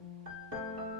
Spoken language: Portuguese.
Música